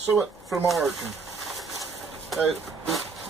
so from origin, uh,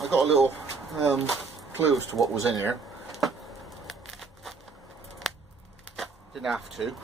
I got a little um, clue as to what was in here. Didn't have to.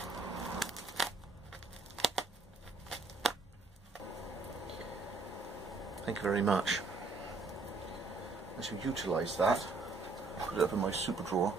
Thank you very much. I shall utilise that. Put it up in my super drawer.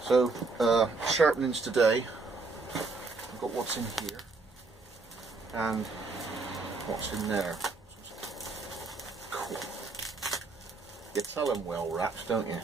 So, uh, sharpenings today. I've got what's in here and what's in there. Cool. You tell them well wrapped, don't you?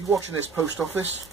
Are you watching this post office?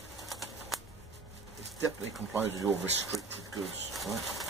It definitely complies with your restricted goods, right?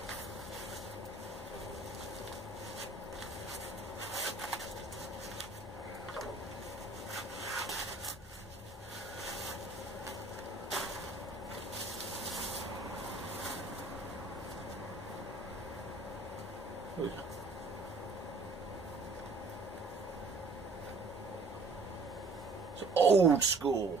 Old school.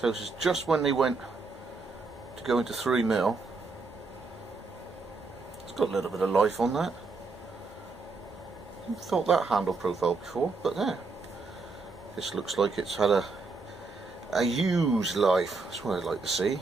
So this is just when they went to go into 3 mil. It's got a little bit of life on that. I felt that handle profile before, but there. This looks like it's had a a used life. That's what I'd like to see.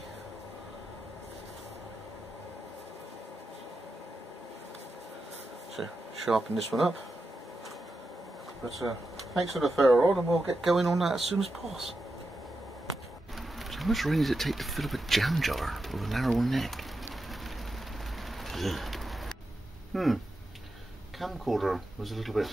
So sharpen this one up. But uh, thanks for the ferro rod and we'll get going on that as soon as possible. So how much rain does it take to fill up a jam jar with a narrow neck? Ugh. Hmm. Camcorder was a little bit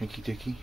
hinky dicky.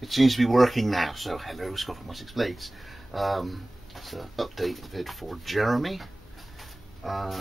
It seems to be working now, so hello Scott from Wessex Blades. Um, it's an update vid for Jeremy. Uh,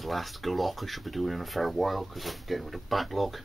the last golok I should be doing in a fair while because I'm getting rid of backlog.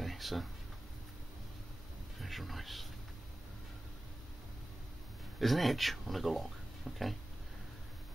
Okay, so there's your nice. There's an edge on the golok. Okay.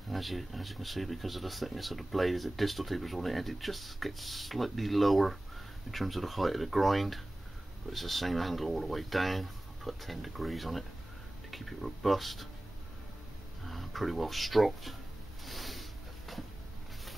And as you as you can see, because of the thickness of the blade as it distal tapers on the end, it just gets slightly lower in terms of the height of the grind, but it's the same angle all the way down. I put 10 degrees on it to keep it robust. Uh, pretty well stropped.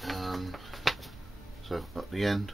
Um, so at the end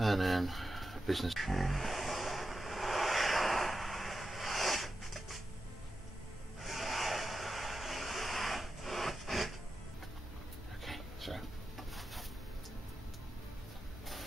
and then business. Okay so.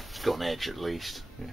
It's got an edge at least. Yeah.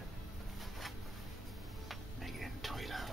Make it out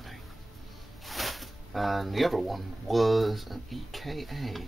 and the other one was an EKA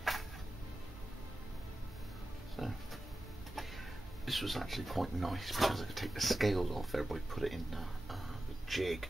this was actually quite nice because I could take the scales off there by put it in the, uh, the jig.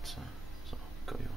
But, uh, so got your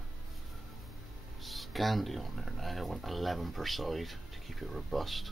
Scandi on there now. I went 11 per side to keep it robust.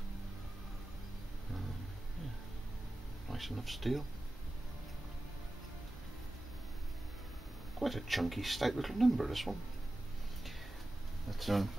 Um, yeah. Nice enough steel. Quite a chunky, stout little number this one. But, um,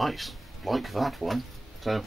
Nice, like that one. So,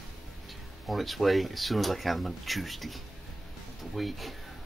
on its way as soon as I can on Tuesday of the week.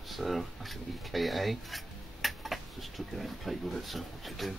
So, that's an EKA. Just took it out and played with it, so what you do.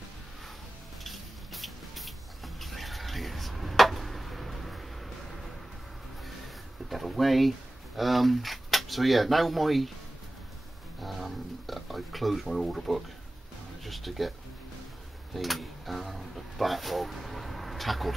Put that away. Um, so yeah, now my um, I closed my order book uh, just to get the, um, the backlog tackled.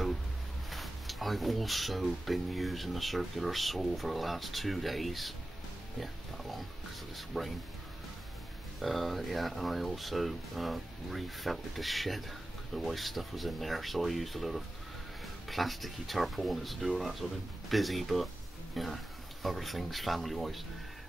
So I've also been using the circular saw for the last two days. Yeah, that long because of this rain. Uh, yeah, and I also uh, refelted the shed because the waste stuff was in there, so I used a lot of plasticky tarpaulins to do all that. So I've been busy, but know, other things family-wise.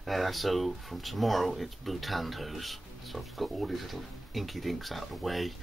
Uh, so from tomorrow it's Butantos. So I've got all these little inky dinks out of the way.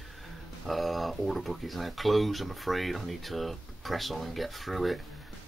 Uh, order book is now closed. I'm afraid I need to press on and get through it.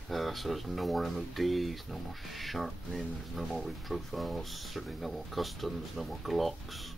Uh, so there's no more MODs, no more sharpenings, no more reprofiles, certainly no more customs, no more goloks,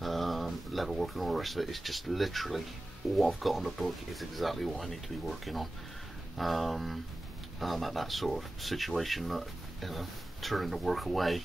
um, level work and all the rest of it. It's just literally what I've got on the book is exactly what I need to be working on. Um, I'm at that sort of situation that you know, turning the work away.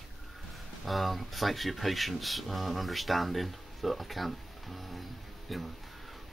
Um, thanks for your patience uh, and understanding that I can't, um, you know,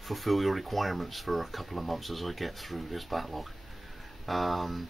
fulfill your requirements for a couple of months as I get through this backlog. Um,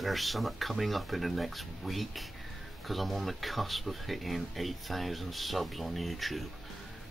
there's something coming up in the next week because I'm on the cusp of hitting 8,000 subs on YouTube.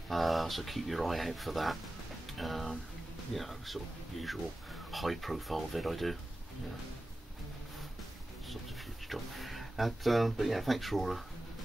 Uh, so keep your eye out for that. Um, you know, sort of usual high profile vid I do. Yeah. Subterfuge job. And, um, but yeah, thanks for all the,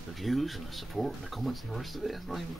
the views and the support and the comments and the rest of it. And I'm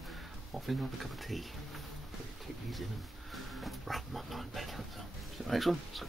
off in have a cup of tea. Take these in and wrap them up now in bed. So, see you next one. So,